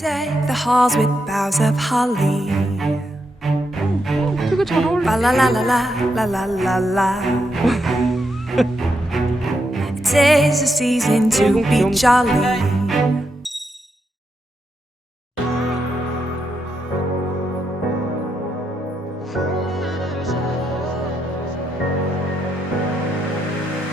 Deck the halls with boughs of holly. 되게 잘 어울려. La la la la la la la la la. Tis the season to be jolly.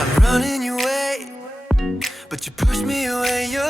I'm running your way, but you push me away. Your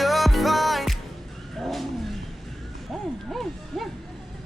you're fine.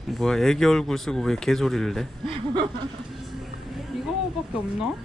뭐야 애기 얼굴 쓰고 왜 개소리를 내? 이거밖에 없나?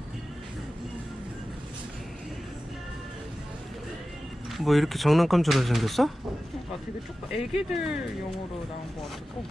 뭐 이렇게 장난감처럼 생겼어? 그러니까 되게 조금 애기들용으로 나온 것 같고.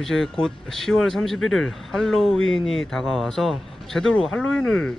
이제 곧 10월 31일 할로윈이 다가와서 제대로 할로윈을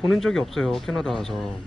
보낸 적이 없어요 캐나다 와서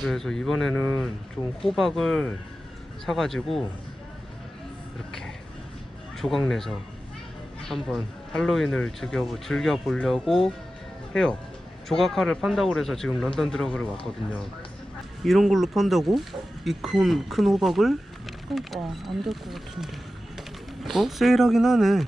그래서 이번에는 좀 호박을 사가지고 이렇게 조각 내서 한번 할로윈을 즐겨, 즐겨보려고 해요 조각화를 판다고 그래서 지금 런던 드러그를 왔거든요 이런 걸로 판다고? 이 큰 큰 호박을? 그러니까 안 될 것 같은데. 어? 세일하긴 하네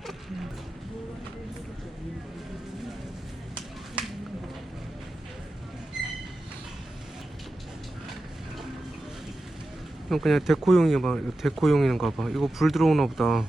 형 그냥 데코용이 봐 데코용인가 봐 이거 불 들어오나 보다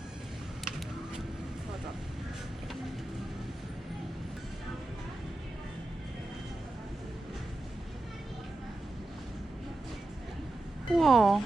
우와.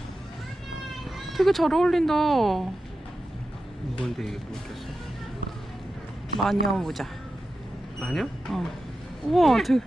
되게 잘 어울린다. 뭔데 이게 모르겠어 마녀 모자. 아니야? 어. 우와, 되게.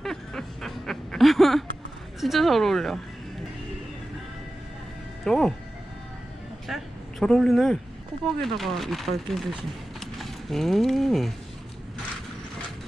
진짜 잘 어울려. 어! 어때? 잘 어울리네 호박에다가 이빨 끼듯이. 음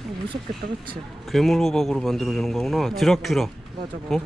어, 무섭겠다, 그치? 괴물 호박으로 만들어주는 거구나 드라큘라 맞아, 맞아. 어?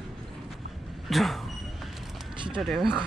진짜 레어가.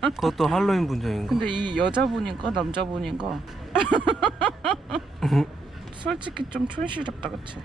그것도 할로윈 분장인가? 근데 이 여자분인가 남자분인가? 솔직히 좀 촌스럽다, 그치?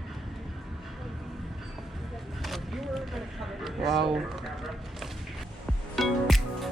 와우.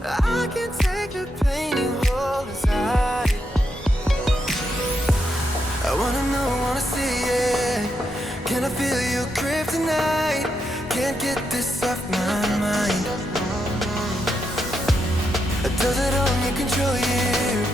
I can take the pain you hold inside. I wanna know, wanna see it. Can I feel your grip tonight? Can't get this off my mind. Does it only control you?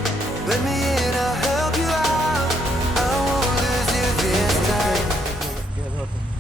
Let me in, I'll help you out. I won't lose you this time.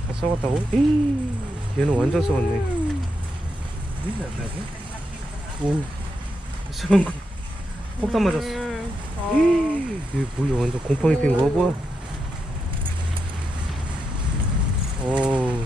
다 썩었다고? 에이, 얘는 완전 썩었네. 오, 거. 폭탄 맞았어. 에이, 이게 뭐야, 완전 곰팡이 핀 거야, 뭐야? 어,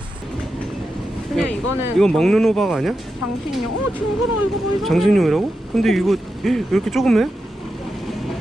그냥 이거는 이건 먹는 호박 아니야? 장식용. 어, 징그러 이거 뭐 이거. 장식용이라고? 근데 이거 왜 이렇게 조그매?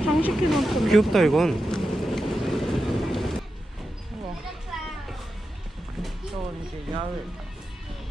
장식해 놓던. 귀엽다, 이건. 우와. 저건 이제 야외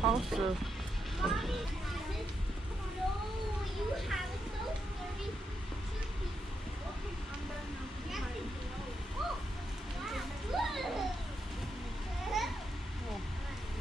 하우스.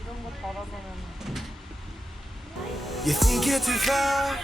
이런 거 달아놓으면 You think you're too far,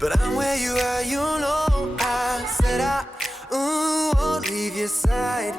but I'm where you are. You know I said I ooh, won't leave your side.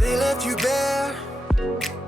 They left you bare,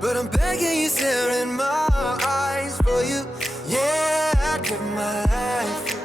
but I'm begging you, stare in my eyes for you. Yeah, I'd give my life.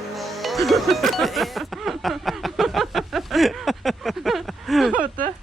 어때?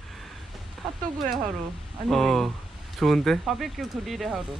핫도그의 하루 아니면 어, 좋은데? 바베큐 그릴의 하루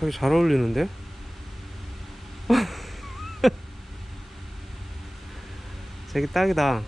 저기 잘 어울리는데? 되게 딱이다.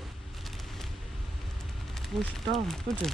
멋있다 그지?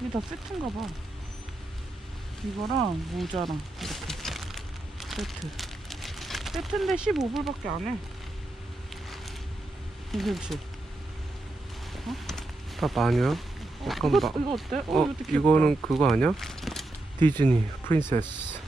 이게 다 세트인가 봐 이거랑 모자랑 이렇게 세트 세트인데 15불밖에 안해 괜찮지? 어? 다 마녀야? 약간 이거, 막 이거 어때? 어, 어, 귀엽다. 이거는 그거 아니야? 디즈니 프린세스. 어,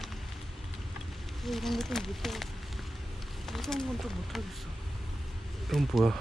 이런 게 좀 무서워. 무서운 건 좀 못하겠어. 이건 뭐야?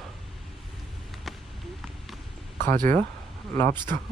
가재야? 랍스터.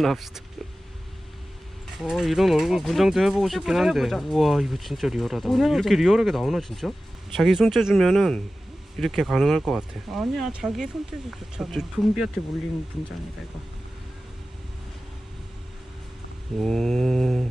랍스터. 어 이런 얼굴 분장도 해보고 싶긴 한데 해보자. 우와 이거 진짜 리얼하다 오늘. 이렇게 리얼하게 나오나 진짜? 자기 손재 주면은 이렇게 가능할 것 같아. 아니야, 자기 손재주 좋잖아. 저- 좀비한테 몰리는 분장이다, 이거. 오,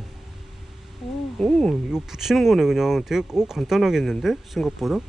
오, 오 이거 붙이는 거네 그냥. 되게 어, 간단하겠는데? 생각보다?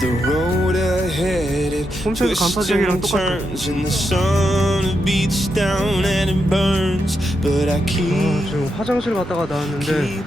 The road twists 간판장이랑 똑같아 아, 지금 화장실 갔다가 나왔는데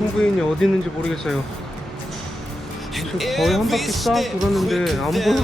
홍부인이 어디 있는지 모르겠어요 지금 거의 한 바퀴 싹 돌았는데 안 보여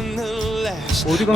어디가?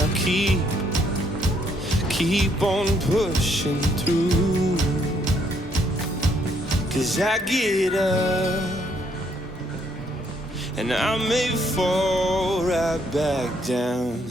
I keep keep on pushing through Cause I get up and I may fall right back down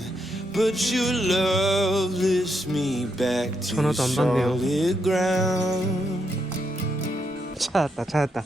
But your love lifts me back to 전화도 안 받네요. solid ground 찾았다 찾았다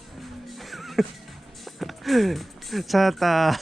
찾았다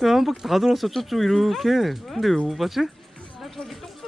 한 바퀴 다 돌았어 저쪽 이렇게 근데 왜 못 봤지?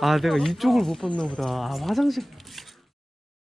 아 내가 이쪽을 못 봤나 보다 아 화장실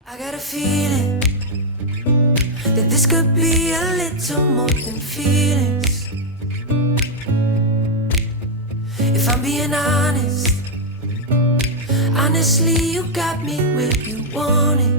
I got a feeling that this could be a little more than feelings. If I'm being honest, honestly, you got me where you want it.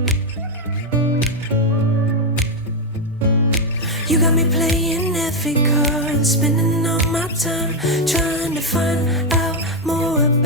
You got me playing every card, and spending all my time trying to find out more about.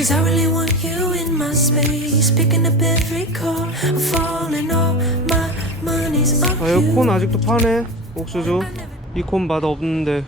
Cause I really want you in my space. Picking up every call, I'm falling all my money's off 아 여기 콘 you. 아직도 파네 옥수수 이 콘 맛 없는데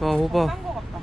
아 호박 같다.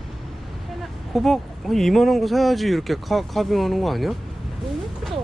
호박 한 이만한 거 사야지 이렇게 카, 카빙하는 거 아니야? 너무 크다.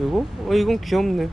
이거? 어 이건 귀엽네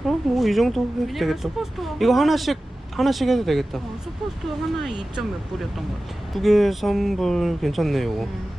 그럼 뭐 이 정도 해도 왜냐면 되겠다 슈퍼스토어 이거 하나- 하나씩 하나씩 해도 되겠다 어, 슈퍼스토어 하나에 2점 몇 불이었던 것 같아. 두 개 3불 괜찮네 요거 음.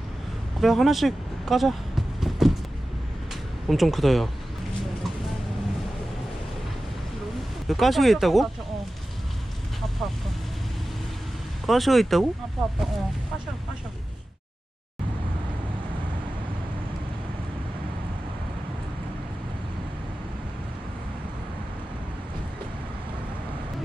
그래 하나씩 까자 엄청 크다 야 여기 가시가 있다고? 어. 아파 아파. 가시가 있다고? 아파 아파. 어. 빠셔 빠셔.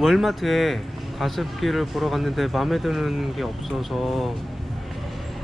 월마트에 가습기를 보러 갔는데 마음에 드는 게 없어서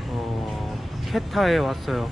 어, 캐타에 왔어요.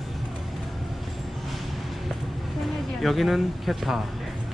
여기는 캐타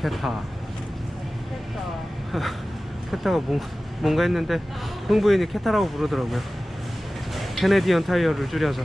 캐타. 캐타가 뭔가, 뭔가 했는데 흥부인이 캐타라고 부르더라고요. 캐네디언 타이어를 줄여서.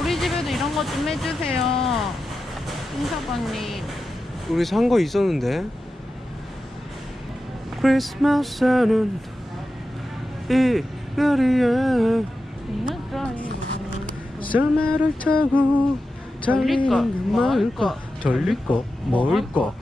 우리 집에도 이런 거 좀 해주세요. 홍사방님. 우리 산 거 있었는데 크리스마스는 이 거리에 썰매를 타고? 달리는 게 뭘까 달릴까 뭘까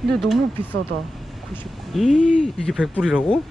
근데 너무 비싸다. 99. 이 이게 100불이라고?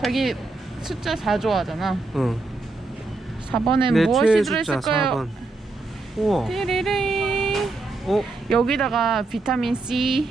자기 숫자 4 좋아하잖아. 응 4번엔 내 무엇이 최애 숫자 들어있을까요? 4번 우와 띠리리. 어? 여기다가 비타민 C.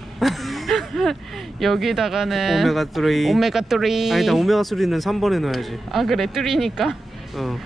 여기다가는 오메가 3 오메가 3. 아니다 오메가 3는 3번에 넣어야지 아 그래 3니까. 어.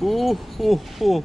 오호호호호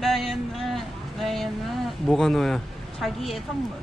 나연아 나연아 뭐가 너야 자기의 선물.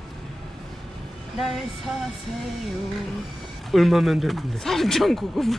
날 사세요. 얼마면 되는데 3.99불.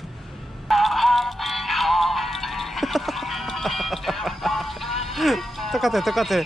똑같아 똑같아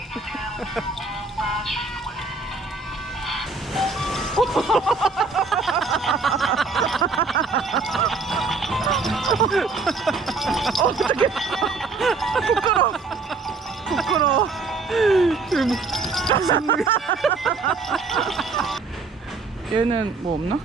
부끄러워. 얘는 뭐 없나?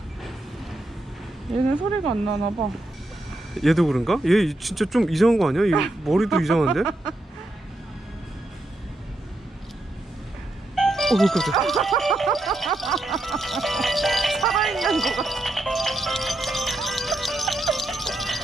얘는 소리가 안 나나 봐. 얘도 그런가? 얘 진짜 좀 이상한 거 아니야? 얘 머리도 이상한데? 어, 깜짝. 살아있는 거 같아.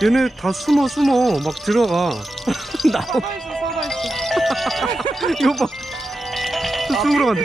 얘네 다 숨어 숨어 막 들어가. 나 살아있어, 살아있어. 이거 봐. 또 숨으러 간다.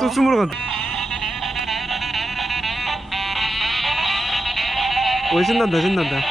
또 숨으러 간다. 오 신난다 신난다.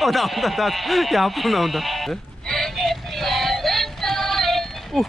어 나온다 나. 야 앞으로 나온다. 네? 오.